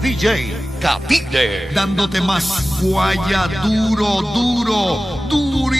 DJ Capile. Dándote más guaya duro, duro, durísimo.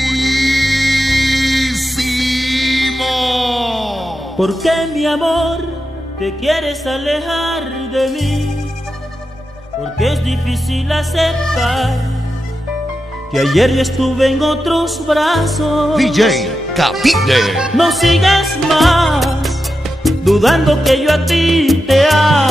¿Por qué mi amor te quieres alejar de mí? Porque es difícil aceptar que ayer yo estuve en otros brazos. DJ Capile. No sigas más dudando que yo a ti te amo.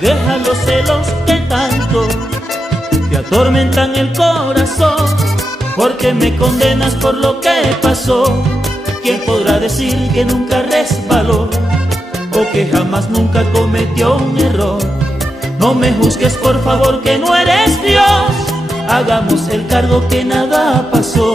Deja los celos que tanto te atormentan el corazón, porque me condenas por lo que pasó. ¿Quién podrá decir que nunca resbaló o que jamás nunca cometió un error? No me juzgues por favor que no eres Dios. Hagamos el cargo que nada pasó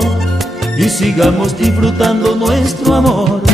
y sigamos disfrutando nuestro amor.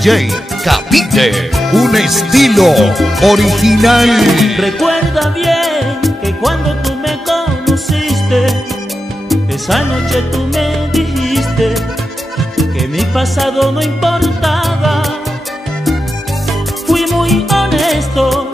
DJ Capile. Un estilo original. Recuerda bien que cuando tú me conociste, esa noche tú me dijiste que mi pasado no importaba. Fui muy honesto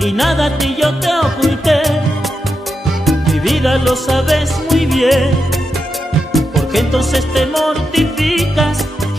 y nada a ti yo te oculté. Mi vida lo sabes muy bien,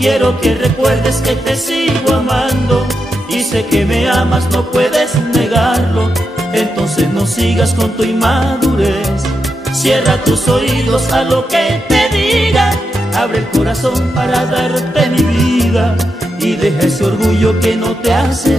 Quiero que recuerdes que te sigo amando y sé que me amas, no puedes negarlo. Entonces no sigas con tu inmadurez. Cierra tus oídos a lo que te diga. Abre el corazón para darte mi vida y deja ese orgullo que no te hace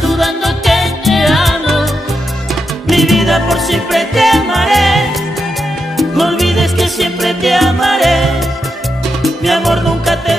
dudando que te amo. Mi vida por siempre te amaré. No olvides que siempre te amaré. Mi amor nunca te